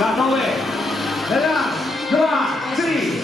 那各位来啦是吧？这里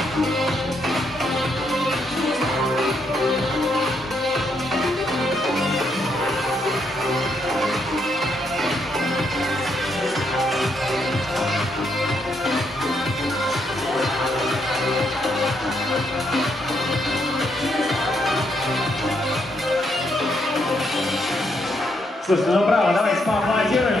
Слушайте, ну браво, давайте поаплодируем.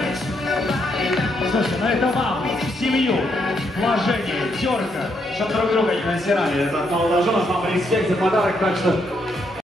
Слушайте, ну это вам, в семью, уважение, терка, чтобы друг друга не насирали. Это от молодоженов, вам респект за подарок, так что